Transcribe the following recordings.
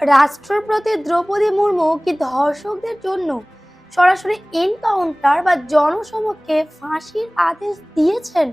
রাষ্ট্রপতি দ্রৌপদী মুর্মু কি ধর্ষকদের জন্য সরাসরি এনকাউন্টার বা জনসমক্ষে ফাঁসির আদেশ দিয়েছেন?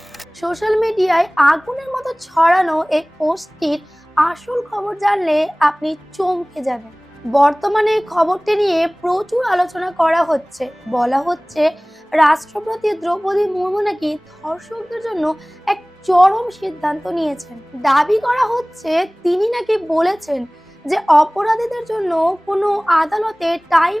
সোশ্যাল মিডিয়ায় আগুনের মতো ছড়ানো এই পোস্টটির আসল খবর জানলে আপনি চমকে যাবেন। বর্তমানে খবরটি নিয়ে প্রচুর আলোচনা করা হচ্ছে। বলা হচ্ছে রাষ্ট্রপতি দ্রৌপদী মুর্মু নাকি ধর্ষকদের জন্য এক চরম সিদ্ধান্ত নিয়েছেন। দাবি করা হচ্ছে, তিনি নাকি বলেছেন যে অপরাধীদের জন্য কোনো আদালতে টাইম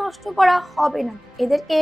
নষ্ট করা হবে না। এদেরকে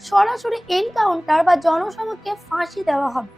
সরাসরি এনকাউন্টার বা জনসমক্ষে ফাঁসি দেওয়া হবে।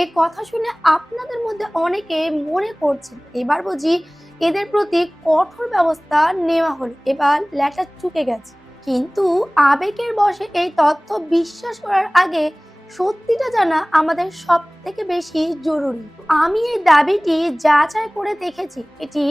এই কথা শুনে আপনাদের মধ্যে অনেকে মনে করছেন, এবার বুঝি এদের প্রতি কঠোর ব্যবস্থা নেওয়া হলো, এবার ল্যাটার চুকে গেছে। কিন্তু আবেগের বশে এই তথ্য বিশ্বাস করার আগে সত্যিটা জানা আমাদের সব থেকে বেশি জরুরি। আমি এই দাবিটি যাচাই করে দেখেছি, এটি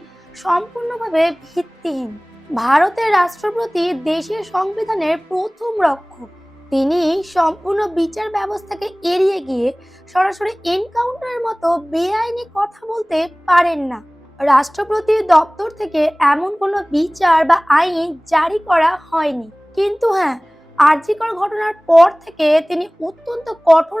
সম্পূর্ণভাবে ভিত্তিহীন। ভারতের রাষ্ট্রপতি দেশের সংবিধানের প্রথম রক্ষক। তিনি সম্পূর্ণ বিচার ব্যবস্থাকে এড়িয়ে গিয়ে সরাসরি এনকাউন্টারের মতো বেআইনি কথা বলতে পারেন না। রাষ্ট্রপতির দপ্তর থেকে এমন কোনো বিচার বা আইন জারি করা হয়নি। কিন্তু হ্যাঁ আর্জিকর ঘটনার পর থেকে তিনি অত্যন্ত কঠোর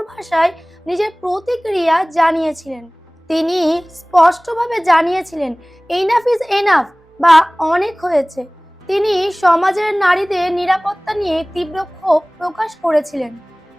ভাষায় নিজের প্রতিক্রিয়া জানিয়েছিলেন। তিনি স্পষ্টভাবে জানিয়েছিলেন এনাফ ইজ এনাফ বা অনেক হয়েছে তিনি সমাজের নারীদের নিরাপত্তা নিয়ে তীব্র ক্ষোভ প্রকাশ করেছিলেন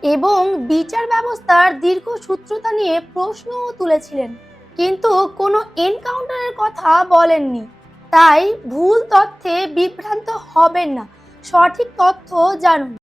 এবং বিচার ব্যবস্থার দীর্ঘ সূত্রতা নিয়ে প্রশ্নও তুলেছিলেন। কিন্তু কোনো এনকাউন্টারের কথা বলেননি। তাই ভুল তথ্যে বিভ্রান্ত হবেন না। সঠিক তথ্য জানুন।